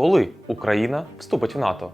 Коли Україна вступить в НАТО?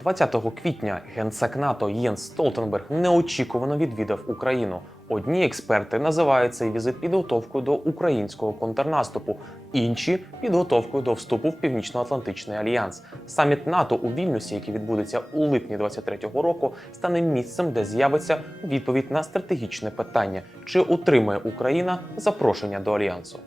20 квітня генсек НАТО Єнс Столтенберг неочікувано відвідав Україну. Одні експерти називають цей візит підготовкою до українського контрнаступу, інші підготовкою до вступу в Північно-Атлантичний альянс. Саміт НАТО у Вільнюсі, який відбудеться у липні 23-го року, стане місцем, де з'явиться відповідь на стратегічне питання: чи отримає Україна запрошення до альянсу?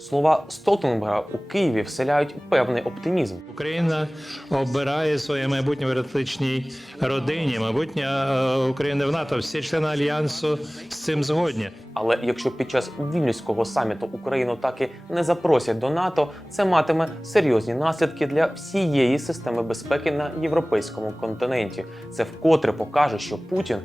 Слова Столтенберга у Києві вселяють певний оптимізм. Україна обирає своє майбутнє в ератичній родині. Майбутнє е, України в НАТО. Всі члени альянсу з цим згодні. Але якщо під час вільнюського саміту Україну так і не запросять до НАТО, це матиме серйозні наслідки для всієї системи безпеки на європейському континенті. Це вкотре покаже, що Путін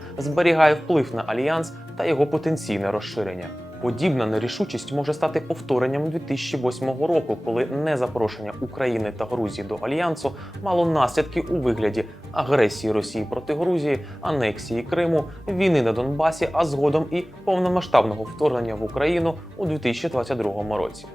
зберігає вплив на альянс та його потенційне розширення. Подібна нерішучість може стати повторенням 2008 року, коли незапрошення України та Грузії до альянсу мало наслідки у вигляді агресії Росії проти Грузії, анексії Криму, війни на Донбасі, а згодом і повномасштабного вторгнення в Україну у 2022 році.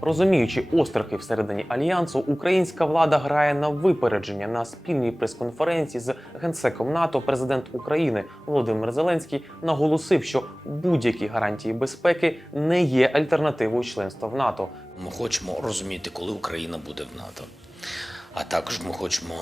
Розуміючи острахи всередині альянсу, українська влада грає на випередження на спільній прес-конференції з генсеком НАТО. Президент України Володимир Зеленський наголосив, що будь-які гарантії безпеки не є альтернативою членства в НАТО. Ми хочемо розуміти, коли Україна буде в НАТО. А також ми хочемо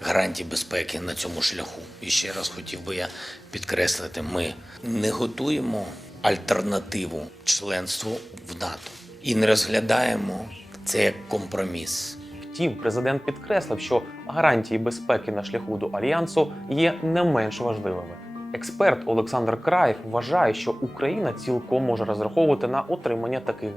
гарантій безпеки на цьому шляху. І ще раз хотів би я підкреслити: ми не готуємо альтернативу членству в НАТО і не розглядаємо це як компроміс. Втім, президент підкреслив, що гарантії безпеки на шляху до альянсу є не менш важливими. Експерт Олександр Краєв вважає, що Україна цілком може розраховувати на отримання таких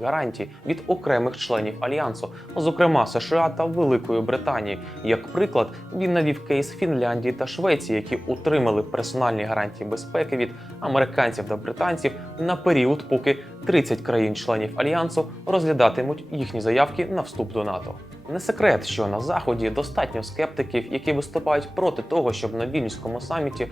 гарантій від окремих членів альянсу, зокрема США та Великої Британії. Як приклад, він навів кейс Фінляндії та Швеції, які отримали персональні гарантії безпеки від американців та британців на період, поки 30 країн-членів альянсу розглядатимуть їхні заявки на вступ до НАТО. Не секрет, що на заході достатньо скептиків, які виступають проти того, щоб на вільнюському саміті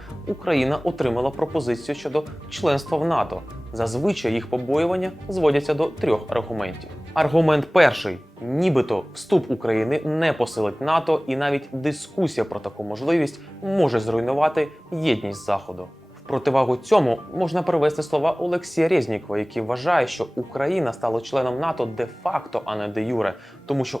Україна отримала пропозицію щодо членства в НАТО. Зазвичай їх побоювання зводяться до трьох аргументів. Аргумент перший: нібито вступ України не посилить НАТО, і навіть дискусія про таку можливість може зруйнувати єдність Заходу. Противагу цьому можна привести слова Олексія Резнікова, який вважає, що Україна стала членом НАТО де-факто, а не де-юре, тому що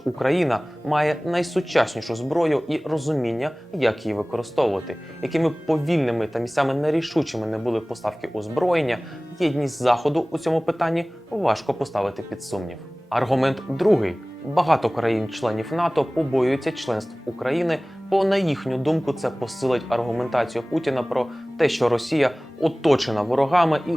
Україна має найсучаснішу зброю і розуміння, як її використовувати. Якими повільними та місцями нерішучими не були поставки озброєння, єдність заходу у цьому питанні важко поставити під сумнів. Аргумент другий. Багато країн-членів НАТО побоюються членства України, бо на їхню думку це посилить аргументацію Путіна про те, що Росія оточена ворогами і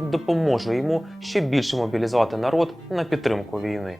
допоможе йому ще більше мобілізувати народ на підтримку війни.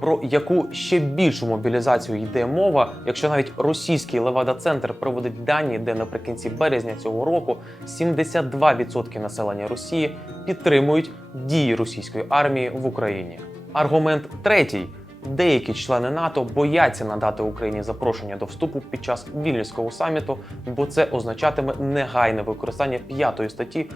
Про яку ще більшу мобілізацію йде мова, якщо навіть російський Левада-центр проводить дані, де наприкінці березня цього року 72% населення Росії підтримують дії російської армії в Україні. Аргумент третій. Деякі члени НАТО бояться надати Україні запрошення до вступу під час вільнюського саміту, бо це означатиме негайне використання п'ятої статті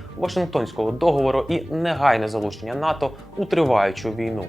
Вашингтонського договору і негайне залучення НАТО у триваючу війну.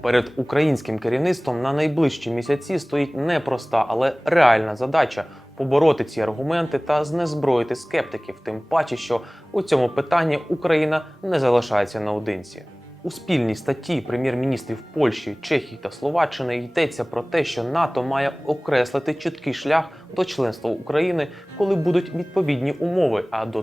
Перед українським керівництвом на найближчі місяці стоїть непроста, але реальна задача побороти ці аргументи та знезброїти скептиків, тим паче, що у цьому питанні Україна не залишається наодинці. У спільній статті прем'єр-міністрів Польщі, Чехії та Словаччини йдеться про те, що НАТО має окреслити чіткий шлях до членства України, коли будуть відповідні умови, а до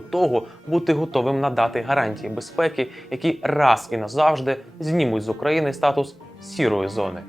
того бути готовим надати гарантії безпеки, які раз і назавжди знімуть з України статус сірої зони.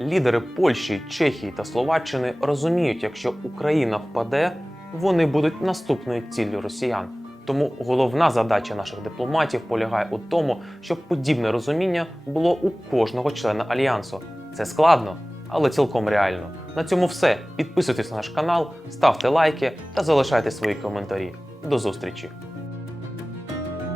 Лідери Польщі, Чехії та Словаччини розуміють, якщо Україна впаде, вони будуть наступною ціллю росіян. Тому головна задача наших дипломатів полягає у тому, щоб подібне розуміння було у кожного члена альянсу. Це складно, але цілком реально. На цьому все. Підписуйтесь на наш канал, ставте лайки та залишайте свої коментарі. До зустрічі!